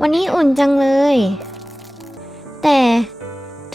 วันนี้อุ่นจังเลย แต่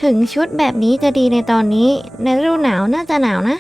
ถึงชุดแบบนี้จะดีในตอนนี้ ในฤดูหนาวน่าจะหนาวนะ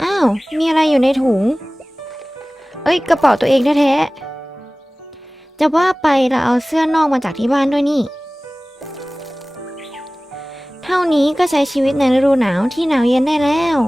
อ้าว มีอะไรอยู่ในถุง เอ้ย กระเป๋าตัวเองแท้ๆ จะว่าไปเราเอาเสื้อนอกมาจากที่บ้านด้วยนี่ เท่านี้ก็ใช้ชีวิตในฤดูหนาวที่หนาวเย็นได้แล้ว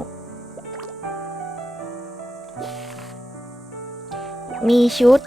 มีชุด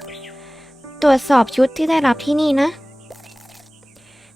ตรวจสอบชุดที่ได้รับที่นี่นะ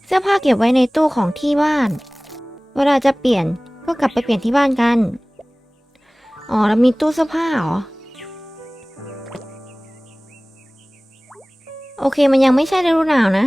เสื้อผ้าเก็บไว้ในตู้ของที่บ้าน เวลาจะเปลี่ยนก็กลับไปเปลี่ยนที่บ้านกัน อ๋อ แล้วมีตู้เสื้อผ้าเหรอ โอเค มันยังไม่ใช่ฤดูหนาวนะ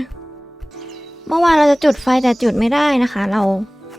เมื่อวานเราจะจุดไฟแต่จุดไม่ได้นะคะ เรา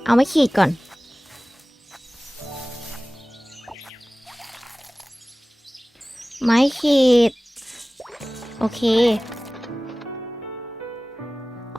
เอาไม่ขีดก่อนไม้ขีด โอเค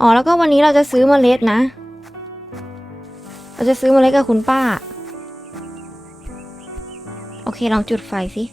อ๋อแล้วก็วันนี้เราจะซื้อเมล็ดนะ เราจะซื้อเมล็ดกับคุณป้า โอเคลองจุดไฟสิ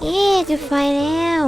เย้จุดไฟแล้ว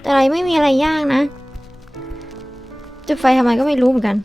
แต่อะไรไม่มีอะไรยากนะ จุดไฟทำไมก็ไม่รู้เหมือนกัน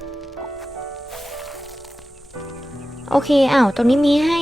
โอเค อ้าว ตรงนี้มีให้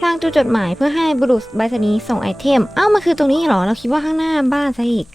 สร้างตู้จดหมายเพื่อให้บุรุษไปรษณีส่งไอเทม เอ้ามันคือตรงนี้เหรอ เราคิดว่าข้างหน้าบ้านซะอีก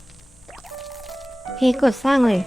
เคกดสร้างเลย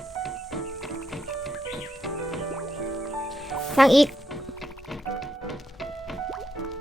สร้างอีก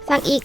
สร้างอีก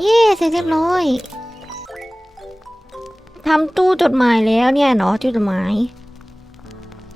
เย้เสร็จเรียบร้อยทำตู้จดหมายแล้วเนี่ยเนาะตู้จดหมาย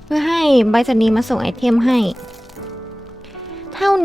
เพื่อให้ใบรษณีมาส่งไอเทมให้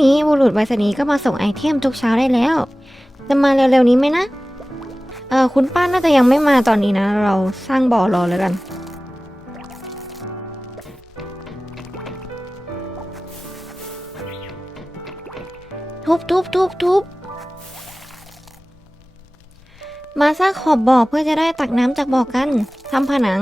นี้บุรุษไปรษณีย์ก็มาส่งไอเทมทุกเช้าได้แล้ว จะมาเร็วๆนี้ไหมนะ เออคุณป้าน่าจะยังไม่มาตอนนี้นะ เราสร้างบ่อรอแล้วกัน ทุบทุบทุบทุบมาสร้างขอบบ่อเพื่อจะได้ตักน้ำจากบ่อกันทำผนัง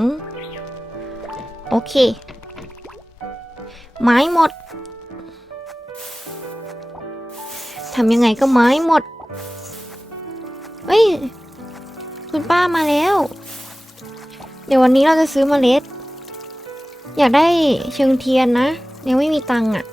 โอเค ไม้หมด ทำยังไงก็ไม้หมด เฮ้ย คุณป้ามาแล้ว เดี๋ยววันนี้เราจะซื้อเมล็ด อยากได้เชิงเทียนนะยังไม่มีตังค์อะ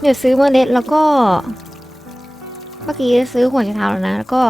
เดี๋ยวซื้อเมล็ดแล้วก็ เมื่อกี้ซื้อหัวไชเท้าแล้วนะ แล้วก็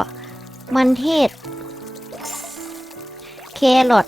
มันเทศ แครอท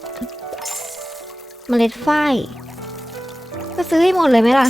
เมล็ดฝ้ายก็ซื้อให้หมดเลยไหมล่ะ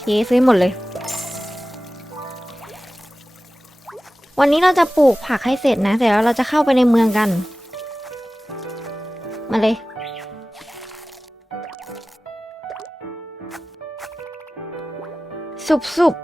เคซื้อหมดเลย วันนี้เราจะปลูกผักให้เสร็จนะแต่แล้วเราจะเข้าไปในเมืองกัน มาเลย สุบสุบ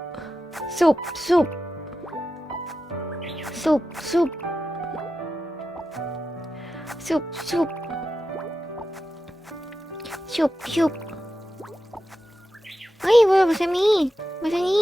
สุบสุบสุบสุบสุบสุบชุบชุบเฮ้ยเบอร์บัสมีบัสมี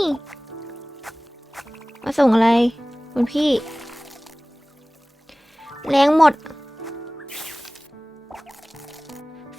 มาส่งอะไร คุณพี่ แรงหมด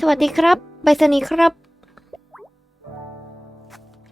สวัสดีครับ ไปรษณีครับ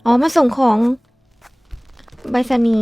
อ๋อ มาส่งของไปรษณี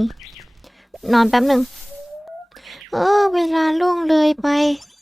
นอนแป๊บหนึ่ง เออ เวลาล่วงเลยไป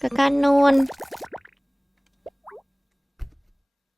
กับการนอน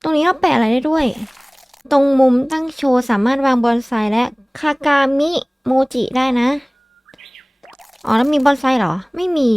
ตรงนี้เราแปะอะไรได้ด้วย ตรงมุมตั้งโชว์สามารถวางบอนไซและคากามิโมจิได้นะ อ๋อ แล้วมีบอนไซเหรอ ไม่มี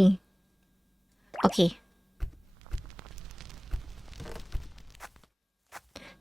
โอเค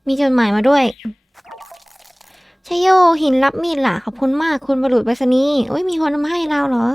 มีจดหมายมาด้วยชยโยหินรับมีดล่ะ ขอบคุณมากคุณบรุษไปรษณีย์โอ้ยมีคนทำให้เราเหรอ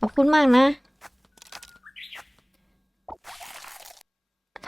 ขอบคุณมากนะ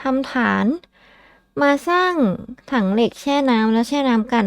ทำฐาน มาสร้างถังเหล็กแช่น้ำแล้วแช่น้ำกัน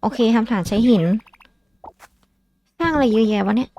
โอเคทำฐานใช้หิน สร้างอะไรเยอะแยะวะเนี่ย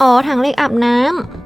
อ๋อถังเหล็กอาบน้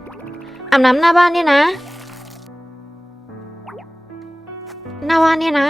ำอาบน้ำหน้าบ้านเนี่ยนะ หน้าบ้านเนี่ยนะ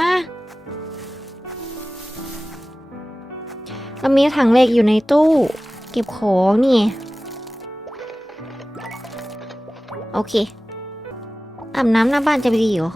เรามีถังเหล็กอยู่ในตู้ เก็บของนี่ โอเคอาบน้ำหน้าบ้านจะไปดีเหรอ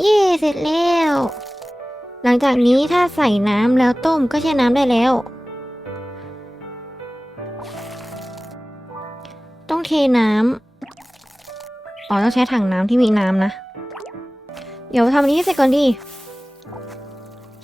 เย่เสร็จแล้ว หลังจากนี้ถ้าใส่น้ำแล้วต้มก็แช่น้ำได้แล้ว ต้องเทน้ำอ๋อต้องใช้ถังน้ำที่มีน้ำนะ เดี๋ยวทำนี้ให้เสร็จก่อนดิ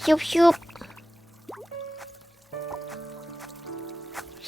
ชุบชุบ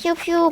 ชุบชุบ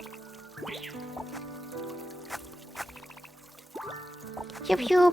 ชุบชุบ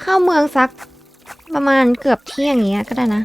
เข้าเมืองสัก ประมาณเกือบเที่ยงอย่างเงี้ยก็ได้นะ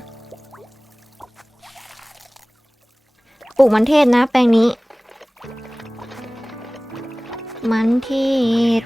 ปลูกมันเทศนะ แปลงนี้ มันเทศ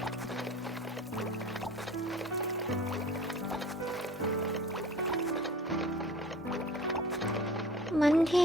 มันเท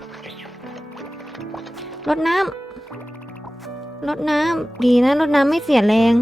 ศรดน้ำรดน้ำดีนะรดน้ำไม่เสียแรง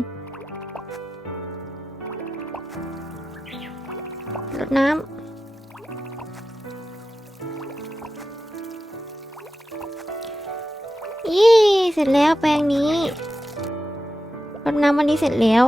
แล้ว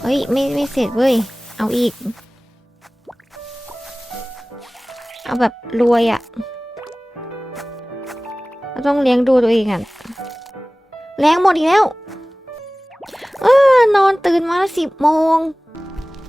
เฮ้ย ไม่ไม่เสร็จเว้ย เอาอีก เอาแบบรวยอะ่ะเราต้องเลี้ยงดูตัวเองอะ่ะแรงหมดอีกแล้ว เออนอนตื่นมาสิบโมง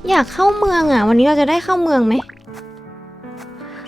อยากเข้าเมืองอะ่ะ วันนี้เราจะได้เข้าเมืองไหม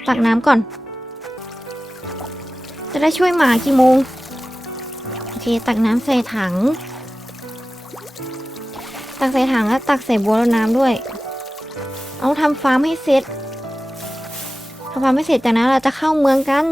ตักน้ำก่อน จะได้ช่วยหมากี่โมง โอเค ตักน้ำใส่ถัง ตักใส่ถังแล้วตักใส่บัวรดน้ำด้วย เอาทำฟาร์มให้เสร็จทำความไม่เสร็จจากนั้นเราจะเข้าเมืองกัน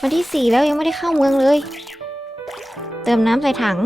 วันที่สี่แล้วยังไม่ได้เข้าเมืองเลย เติมน้ำใส่ถัง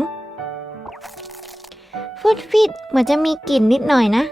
ฟุดฟิตเหมือนจะมีกลิ่นนิดหน่อยนะ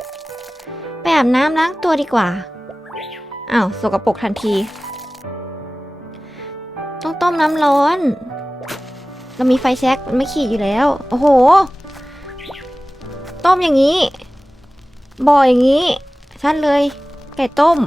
ไปอาบน้ำล้างตัวดีกว่าอ้าวสกปรกทันที ต้องต้มน้ำร้อน เรามีไฟแช็กไม่ขีดอยู่แล้ว โอ้โห ต้มอย่างนี้ บ่ออย่างนี้ ชัดเลย ไก่ต้ม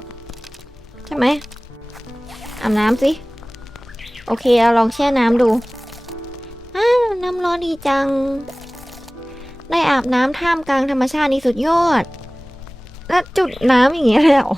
ใช่ไหมอาบน้ำสิ โอเคเราลองแช่น้ำดูอ้าน้ำร้อนดีจัง ได้อาบน้ำท่ามกลางธรรมชาตินี่สุดยอด แล้วจุดน้ำอย่างเงี้ยเลยเหรอ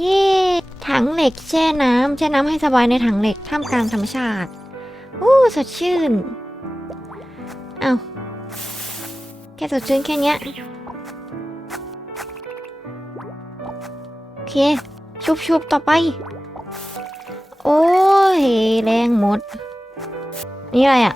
เย่ถังเหล็กแช่น้ำแช่น้ำให้สบายในถังเหล็กท่ามกลางธรรมชาติ อู้สดชื่น ค่สดชื่นแค่เนี้ยโอเค ชุบชุบต่อไป โอ้ยแรงหมด นี่อะไรอะ่ะ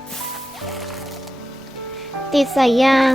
ติดสายยาง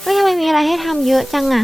เฮ้ยทำไมมีอะไรให้ทำเยอะจังอะ่ะ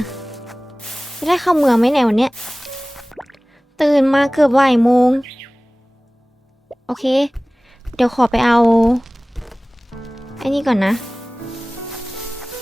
จะได้เข้าเมืองไหมเนี่ยวันเนี้ยตื่นมาเกือบบ่ายโมง โอเค เดี๋ยวขอไปเอา อ้นี่ก่อนนะ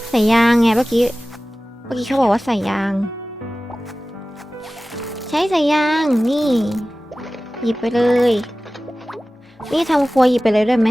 ใสายยางไงเมื่อกี้ เมื่อกี้เขาบอกว่าใส่ยาง ใช้ใส่ยางนี่ หยิบไปเลย นี่ทำครัวหยิบไปเลยได้ไหม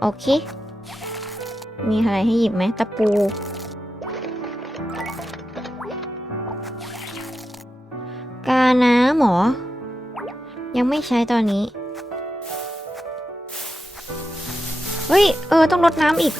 โอเค มีอะไรให้หยิบไหมตะปู กาน้ำหมอ ยังไม่ใช้ตอนนี้ ฮ้ย เออ ต้องรดน้ำอีก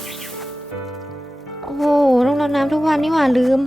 โอ้โหต้องรดน้ำทุกวันนี่หว่าลืม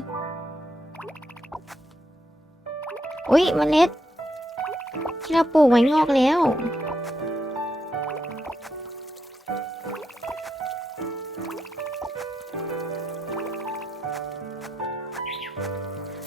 อุ้ยเมล็ด ที่เราปลูกไว้งอกแล้ว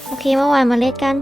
โอเคมาหวานเมล็ดกัน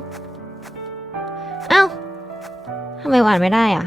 เอ้าทำไมหวานไม่ได้อะ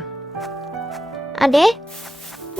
อะเดะ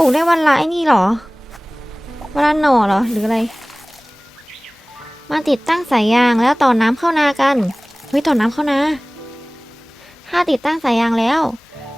ปลูกได้วันละไอ้นี่เหรอ วันละหน่อเหรอ หรืออะไร มาติดตั้งสายยางแล้วต่อน้ำเข้านากัน เฮ้ยต่อน้ำเข้านาถ้าติดตั้งสายยางแล้ว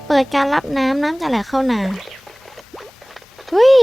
เปิดการรับน้ำน้ำจะไหลเข้านา เฮ้ย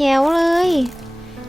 แยวเลย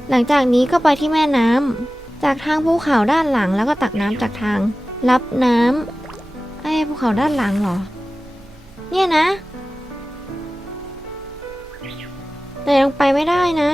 หลังจากนี้ก็ไปที่แม่น้ำจากทางภูเขาด้านหลังแล้วก็ตักน้ำจากทาง รับน้ำไอ้ภูเขาด้านหลังเหรอ เนี่ยนะ แต่ยังไปไม่ได้นะ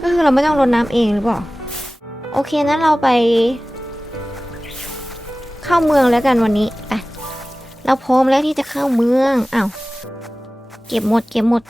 ก็คือเราไม่ต้องรดน้ำเองหรือเปล่า โอเคนั้นเราไป เข้าเมืองแล้วกันวันนี้ไปเราพร้อมแล้วที่จะเข้าเมืองอ้าวเก็บหมดเก็บหมด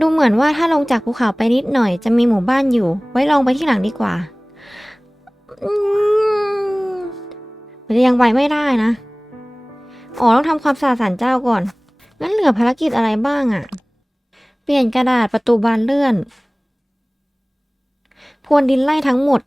ดูเหมือนว่าถ้าลงจากภูเขาไปนิดหน่อย จะมีหมู่บ้านอยู่ ไว้ลองไปที่หลังดีกว่าอืมมันยังไปไม่ได้นะ อ๋อต้องทำความสะอาดศาลเจ้าก่อน งั้นเหลือภารกิจอะไรบ้างอะเปลี่ยนกระดาษประตูบานเลื่อน พรวนดินไล่ทั้งหมด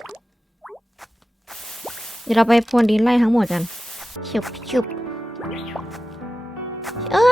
เดี๋ยวเราไปพรวนดินไล่ทั้งหมดกันชุบชุบเอ้า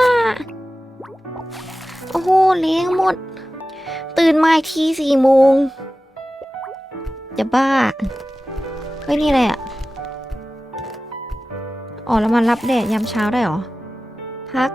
โอ้โหเลี้ยงหมด ตื่นมาอีกทีสี่โมงจะบ้า เฮ้ย นี่อะไรอะ อ๋อแล้วมันรับแดดยามเช้าได้หรอ พัก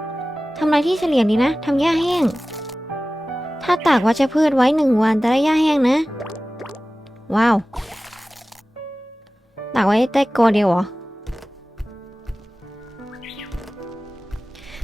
ทำอะไรที่เฉลียงดีนะ ทำหญ้าแห้ง ถ้าตากวัชพืชไว้หนึ่งวันจะได้หญ้าแห้งนะ ว้าว ตากไว้ได้กอเดียวเหรอ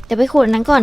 เดี๋ยวไปขุดนั้นก่อน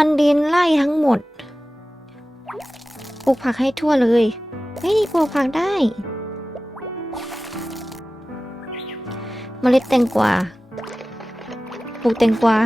พรวนดินไล่ทั้งหมด ปลูกผักให้ทั่วเลย เฮ้ยปลูกผักได้เมล็ดแตงกวา ปลูกแตงกวา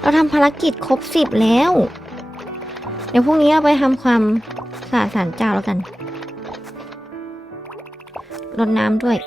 เราทำภารกิจครบสิบแล้ว เดี๋ยวพรุ่งนี้เราไปทำความสะอาดศาลเจ้าแล้วกัน รดน้ำด้วย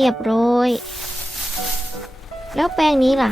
เรียบร้อย แล้วแปลงนี้ล่ะ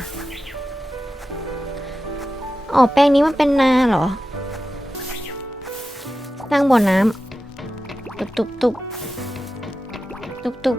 อ๋อ แปลงนี้มันเป็นนาเหรอสร้งบ่อน้ำ ตุบตุบตุบตุบตุบ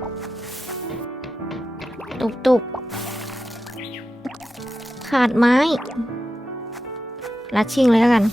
ตุบตุบขาดไม้ลัดชิงเลยแล้วกัน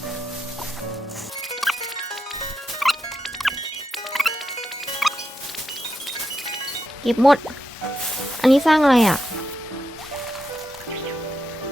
เก็บหมด อันนี้สร้างอะไรอะ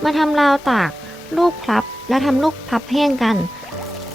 มาทำราวตากลูกพับ แล้วทำลูกพับแห้งกัน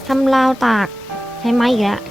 ทำราวตากใช้ไม้อีกแล้ว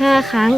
ห้าครั้ง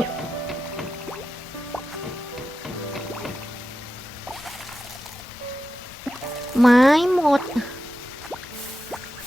ไม้หมด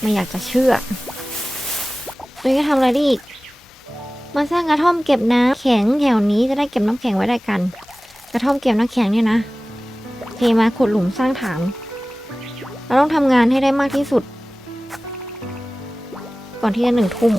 ไม่อยากจะเชื่อ ตัวนี้ทำอะไรได้อีก มาสร้างกระท่อมเก็บน้ำแข็งแถวนี้จะได้เก็บน้ำแข็งไว้ได้กัน กระท่อมเก็บน้ำแข็งเนี่ยนะเทมาขุดหลุมสร้างฐานเราต้องทำงานให้ได้มากที่สุด ก่อนที่จะหนึ่งทุ่ม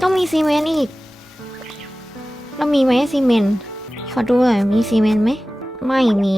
ต้องมีซีเมนต์อีก เรามีไหมซีเมนต์ขอดูหน่อยมีซีเมนต์ไหม ไม่มี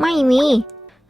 ไม่มี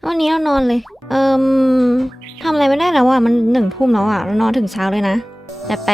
วันนี้เรานอนเลย เอิมทำอะไรไม่ได้แล้วอะ มันหนึ่งทุ่มแล้วอะ เรานอนถึงเช้าเลยนะ จัดไป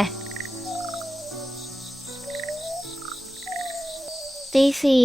ตีสี่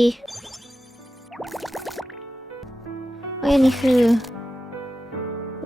เฮ้ยอันนี้คือ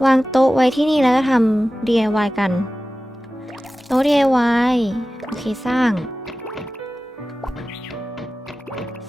วางโต๊ะไว้ที่นี่แล้วก็ทำ DIY กัน โต๊ะ DIY โอเค สร้าง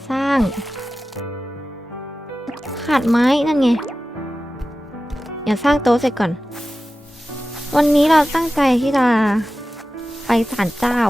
สร้าง ขาดไม้ นั่นไงอย่าสร้างโต๊ะเสร็จก่อน วันนี้เราตั้งใจที่จะ ไปศาลเจ้า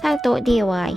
สร้างโต๊ะ DIY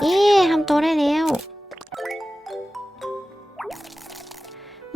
เอ๊ทำโต๊ะได้แล้ว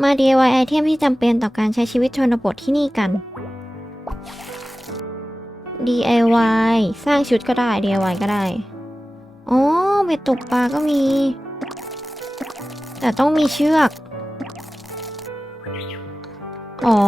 มา DIY ไอเทมที่จำเป็นต่อการใช้ชีวิตชนบทที่นี่กัน DIY สร้างชุดก็ได้ DIY ก็ได้ อ๋อเบ็ดตกปลาก็มี แต่ต้องมีเชือก อ๋อ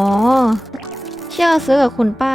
เชือกซื้อกับคุณป้า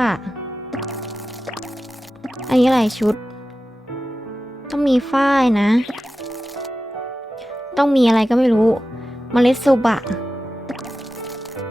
อันนี้อะไรชุด ต้องมีฝ้ายนะ ต้องมีอะไรก็ไม่รู้มเมล็ดซูบะ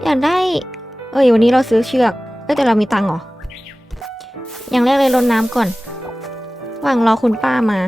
อยากได้ เอ้ยวันนี้เราซื้อเชือกเอ้แต่เรามีตังค์หรอ อย่างแรกเลยรดน้ำก่อนว่างรอคุณป้ามา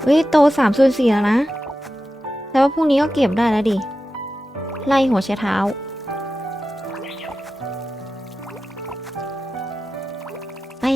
เฮ้ยโตสามส่วนสี่แล้วนะแต่ว่าพรุ่งนี้ก็เก็บได้แล้วดิ ไล่หัวใช้เท้า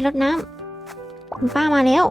รดน้ำคุณป้ามาแล้ว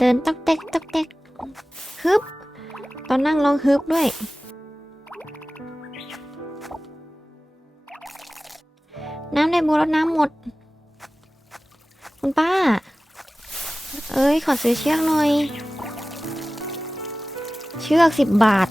เดินตอกแตกตอกแตกฮึบ ตอนนั่งลองฮึบด้วย น้ำในบัวแล้วน้ำหมด คุณป้า เอ้ย ขอซื้อเชือกหน่อย เชือกสิบบาท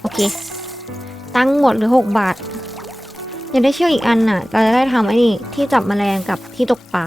โอเค ตังค์หมดหรือหกบาทยังได้เชือกอีกอันน่ะ เราจะได้ทำไอ้นี่ที่จับแมลงกับที่ตกปลา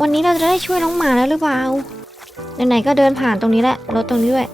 วันนี้เราจะได้ช่วยน้องหมาแล้วหรือเปล่า ไหนๆก็เดินผ่านตรงนี้แหละ รถตรงนี้ด้วย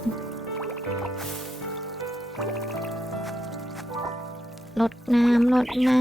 รดน้ำรดน้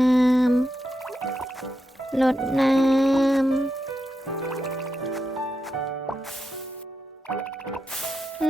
ำรดน้ำ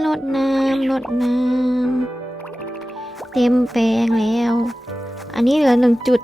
รดน้ำรดน้ำ เต็มแปลงแล้ว อันนี้เหลือหนึ่งจุด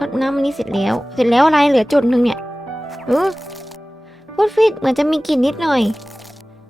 รดน้ำอันนี้เสร็จแล้ว เสร็จแล้วอะไรเหลือจุดหนึ่งเนี่ยเออพูดฟิตเหมือนจะมีกลิ่นนิดหน่อย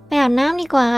ไปอาบน้ำดีกว่า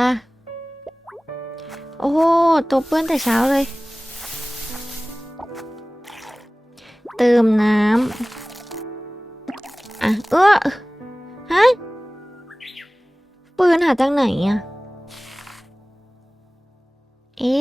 โอ้โหตัวเปื้อนแต่เช้าเลย เติมน้ำอะเออฮะปืนหาจากไหนอะ เอ๊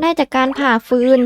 ได้จากการผ่าฟืน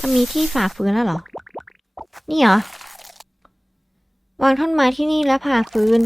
จะมีที่ฝ่าฟืนแล้วเหรอ นี่เหรอ วางท่อนไม้ที่นี่แล้วผ่าฟืน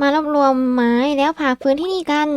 มารวบรวมไม้แล้วผ่าฟืนที่นี่กัน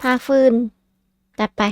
ผ่าฟืน จัดไป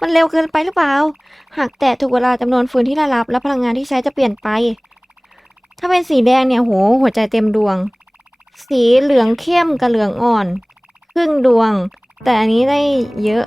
มันเร็วเกินไปหรือเปล่า หากแตะถูกเวลาจำนวนฟืนที่ได้รับ และพลังงานที่ใช้จะเปลี่ยนไป ถ้าเป็นสีแดงเนี่ยโหหัวใจเต็มดวง สีเหลืองเข้มกับเหลืองอ่อน ครึ่งดวง แต่อันนี้ได้เยอะ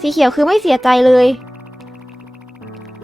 สีเขียวคือไม่เสียใจเลย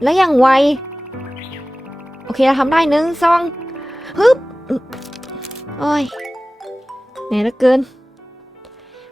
แล้วอย่างไว โอเคเราทำได้หนึ่งสองฮึบโอ้ยเหนื่อยเหลือเกิน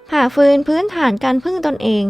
ผ่าฟืนพื้นฐานการพึ่งตนเอง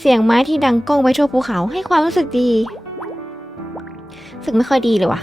เสียงไม้ที่ดังก้องไปทั่วภูเขาให้ความรู้สึกดีสึกไม่ค่อยดีเลยว่ะ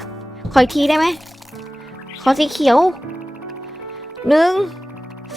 ขออีกทีได้ไหม ขอสีเขียว หนึ่ง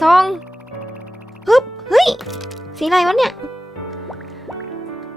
สองฮึบ เฮ้ย สีอะไรวะเนี่ย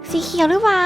สีเขียวหรือเปล่า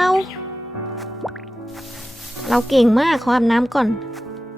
เราเก่งมาก ขออาบน้ำก่อน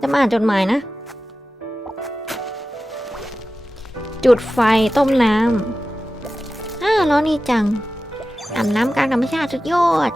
จะมาอ่านจดหมายนะ จุดไฟต้มน้ำอ้าร้อนนี่จัง อาบน้ำกลางธรรมชาติสุดยอด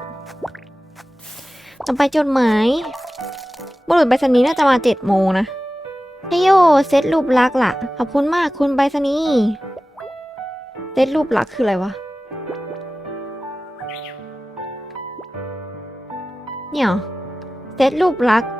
ต่อไปจดหมาย บุรุษไปรษณีย์น่าจะมาเจ็ดโมงนะเฮโยเซตรูปลักษ์ล่ะ ขอบคุณมากคุณไปรษณีย์เซตรูปลักษ์คืออะไรวะ เนี่ยเซตรูปลักษ์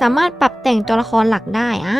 สามารถปรับแต่งตัวละครหลักได้อ่า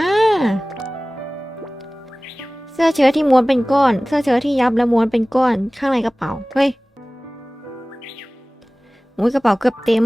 เสื้อเชิ้ตที่ม้วนเป็นก้อน เสื้อเชิ้ตที่ยับและม้วนเป็นก้อน ข้างในกระเป๋า เฮ้ย อ้ยกระเป๋าเกือบเต็ม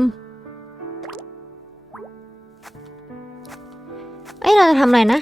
เอ้ยเราจะทำอะไรนะ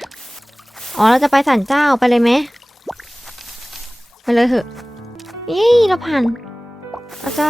อ๋อเราจะไปสันเจ้าไปเลยไหมไปเลยเถอะเยี่เราผ่านเราจะ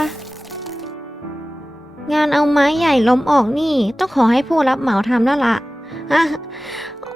งานเอาไม้ใหญ่ล้มออกนี่ ต้องขอให้ผู้รับเหมาทำแล้วละฮะ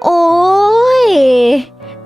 โอ้ย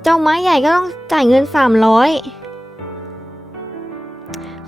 เจ้าไม้ใหญ่ก็ต้องจ่ายเงินสามร้อย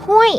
ห้วย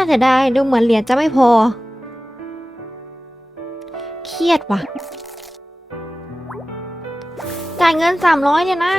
าจะได้ดูเหมือนเหรียญจะไม่พอ เครียดว่ะ จ่ายเงินสามร้อยเนี่ยนะ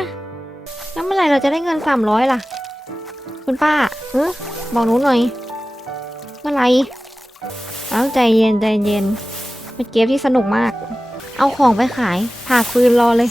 แล้วเมื่อไหร่เราจะได้เงินสามร้อยล่ะ คุณป้าเออบอกหนูหน่อย เมื่อไหร่เอาใจเย็นใจเย็นเป็นเกมที่สนุกมาก เอาของไปขายผ่าฟืนรอเลย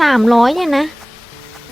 สามร้อยเนี่ยนะ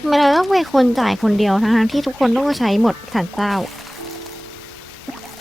ทำไมเราต้องเป็นคนจ่ายคนเดียวทั้งๆที่ทุกคนต้องใช้หมดสันเจ้า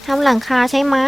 ทำหลังคาใช้ไม้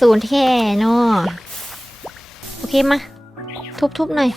ศูนย์แท่เนาะโอเคมา ทุบๆหน่อย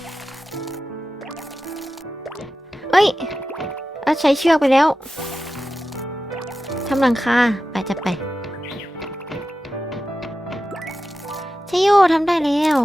เอ้ยเอาใช้เชือกไปแล้วทำหลังคา ไปจัดไปใช้โยทำได้แล้ว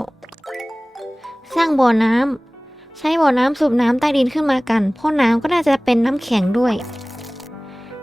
สร้างบ่อน้ำใช้บ่อน้ำสูบน้ำใต้ดินขึ้นมากันเพราะน้ำก็น่าจะเป็นน้ำแข็งด้วย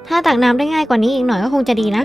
ถ้าตักน้ำได้ง่ายกว่านี้อีกหน่อยก็คงจะดีนะ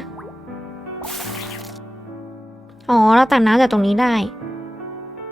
อ๋อเราตักน้ำจากตรงนี้ได้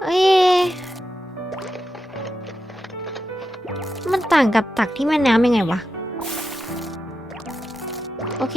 เอ้ยมันต่างกับตักที่แม่น้ำยังไงวะ โอเค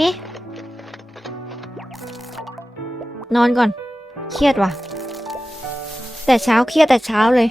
นอนก่อน เครียดว่ะ แต่เช้าเครียดแต่เช้าเลย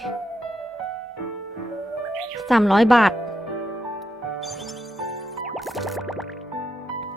สามร้อยบาท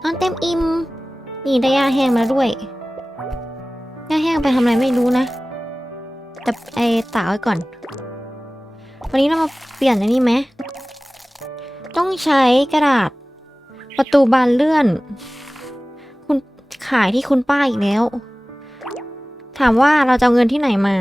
นอนเต็มอิ่ม นี่ได้ยาแห้งมาด้วยยาแห้งไปทำอะไรไม่รู้นะ แต่ไอตาไว้ก่อน วันนี้เรามาเปลี่ยนอันนี้ไหม ต้องใช้กระดาษ ประตูบานเลื่อน คุณขายที่คุณป้าอีกแล้ว ถามว่าเราจะเอาเงินที่ไหนมา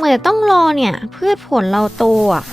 เหมือนจะต้องรอเนี่ยพืชผลเราโตอะ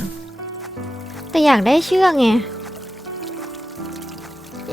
แต่อยากได้เชือกไง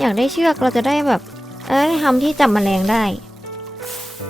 อยากได้เชือกเราจะได้แบบ เอ้ทำที่จับแมลงได้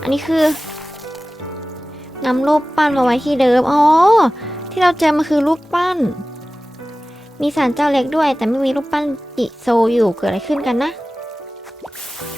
อันนี้คือนำรูปปั้นมาไว้ที่เดิม อ๋อ ที่เราเจอมันคือรูปปั้น มีสารเจ้าเล็กด้วย แต่ไม่มีรูปปั้นจิโซอยู่เกิดอะไรขึ้นกันนะ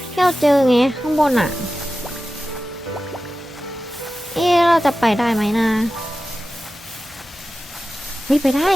ที่เราเจอไงข้างบนอะ เอ๊เราจะไปได้ไหมนะเฮ้ยไปได้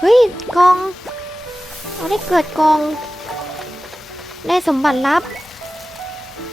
เฮ้ยกอง เราได้เกิดกอง ได้สมบัติลับ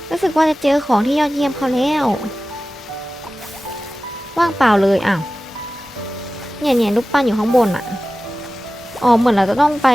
รู้สึกว่าจะเจอของที่ยอดเยี่ยมเขาแล้ว ว่างเปล่าเลยอ้าวเนี่ยเนี่ยรูปปั้นอยู่ข้างบนอะ อ๋อเหมือนเราจะต้องไป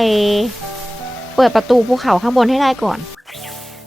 เปิดประตูภูเขาข้างบนให้ได้ก่อน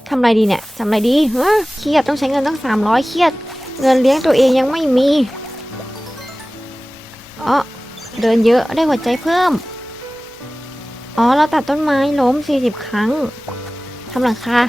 ทำไรดีเนี่ยทำไรดีเฮะเครียดต้องใช้เงินตั้งสามร้อยเครียด เงินเลี้ยงตัวเองยังไม่มีอ๋อเดินเยอะได้หัวใจเพิ่ม อ๋อ เราตัดต้นไม้ล้ม 40 ครั้งทำหลังคา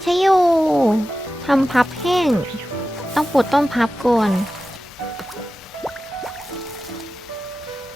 ใช่อยู่ทำพับแห้ง ต้องปลูดต้นพับก่อน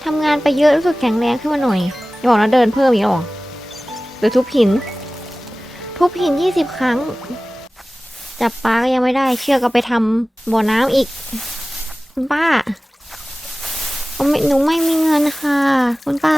ทำงานไปเยอะรู้สึกแข็งแรงขึ้นมาหน่อยอย่าบอกนะเดินเพิ่มอีกหรอหรือทุบหิน ทุบหิน 20 ครั้ง จับปลาก็ยังไม่ได้ เชือกก็ไปทำบ่อน้ำอีก ป้าผมไม่หนูไม่มีเงินค่ะ คุณป้า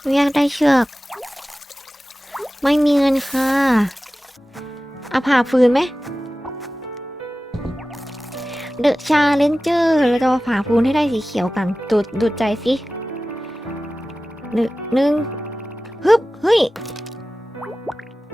หนูอยากได้เชือก ไม่มีเงินค่ะเอาผ่าฟืนไหมเดอะชาเลนเจอร์เราจะมาผ่าฟืนให้ได้สีเขียวกัน ดูดดูดใจสิหนึ่งหนึ่งฮึบ เฮ้ย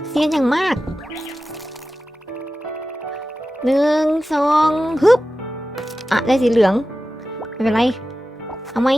เสียนอย่างมากหนึ่งสองฮึบอะ ได้สีเหลือง ไม่เป็นไร เอาไหม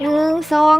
หนึ่งสอง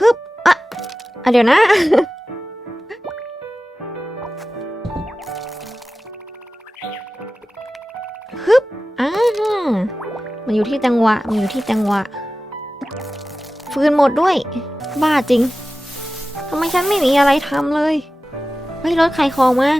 ฮึบอะอะ เดี๋ยวนะ ฮึบอ่ามันอยู่ที่จังหวะ มันอยู่ที่จังหวะ ฟืนหมดด้วย บ้าจริง ทำไมฉันไม่มีอะไรทำเลย เฮ้ยรถขายของมา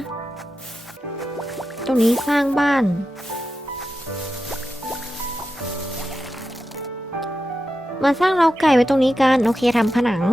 ตรงนี้สร้างบ้าน มาสร้างเล้าไก่ไว้ตรงนี้กัน โอเคทำผนัง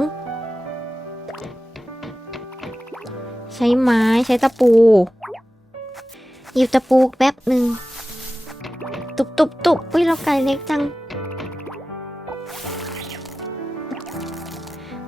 ใช้ไม้ใช้ตะปู หยิบตะปูแป๊บหนึ่ง ตุบตุบตุบอุ้ยเล้าไก่เล็กจัง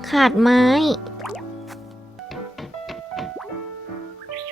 ขาดไม้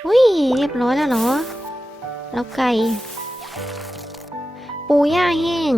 อุ้ยเรียบร้อยแล้วเหรอเล้าไก่ ปูย่าแห้ง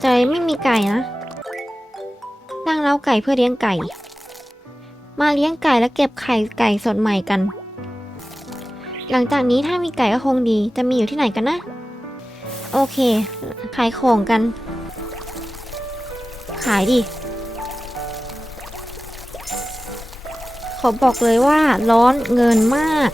แต่ไม่มีไก่นะสร้างเล้าไก่เพื่อเลี้ยงไก่ มาเลี้ยงไก่แล้วเก็บไข่ไก่สดใหม่กัน หลังจากนี้ถ้ามีไก่ก็คงดี จะมีอยู่ที่ไหนกันนะ โอเค ขายของกัน ขายดิ อบอกเลยว่าร้อนเงินมาก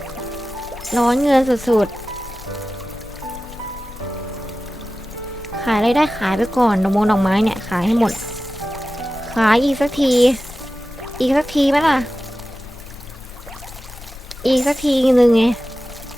ร้อนเงินสุดๆ ขายอะไรได้ขายไปก่อนดอกมงดอกไม้เนี่ย ขายให้หมด ขายอีกสักที อีกสักทีไหมล่ะ อีกสักทีหนึ่งไง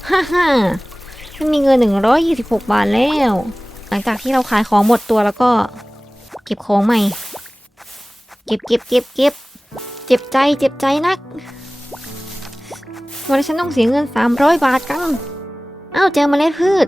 ฮ่าฮ่าฉันมีเงินหนึ่งร้อยยี่สิบหกบาทแล้ว หลังจากที่เราขายของหมดตัวแล้วก็ เก็บของใหม่ เก็บเก็บเก็บเก็บ จ็บใจเจ็บใจนักวันนี้ฉันต้องเสียเงินสามร้อยบาทกันอ้าวเจอเมล็ดพืช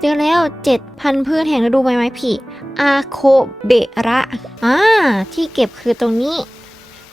เจอแล้วเจ็ดพันพืชแห่งฤดูใบไม้ผลิอาโคเบระอ่าที่เก็บคือตรงนี้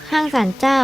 ข้างศาลเจ้า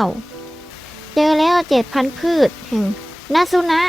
เจอแล้วเจ็ดพันพืชแห่งนาซุนะ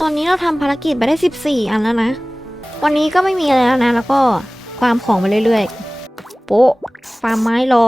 ตอนนี้เราทำภารกิจไปได้ 14 อันแล้วนะ วันนี้ก็ไม่มีอะไรแล้วนะ แล้วก็ความของไปเรื่อยๆ โป๊ะฟาร์มไม้รอ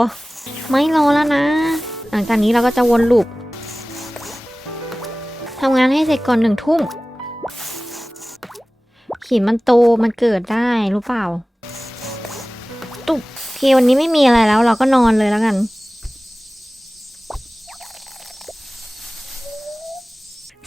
ไม้รอแล้วนะ หลังจากนี้เราก็จะวนลูปทำงานให้เสร็จก่อนหนึ่งทุ่มหินมันโตมันเกิดได้รู้เปล่า ตุ๊บเควันนี้ไม่มีอะไรแล้ว เราก็นอนเลยแล้วกัน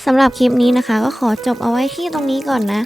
สำหรับคลิปนี้นะคะ ก็ขอจบเอาไว้ที่ตรงนี้ก่อนนะ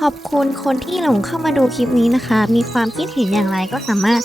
ขอบคุณคนที่หลงเข้ามาดูคลิปนี้นะคะ มีความคิดเห็นอย่างไรก็สามารถ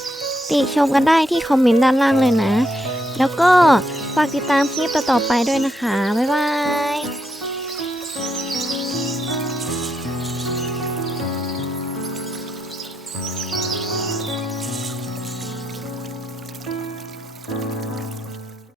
ติชมกันได้ที่คอมเมนต์ด้านล่างเลยนะ แล้วก็ฝากติดตามคลิปต่อๆไปด้วยนะคะ บ๊ายบาย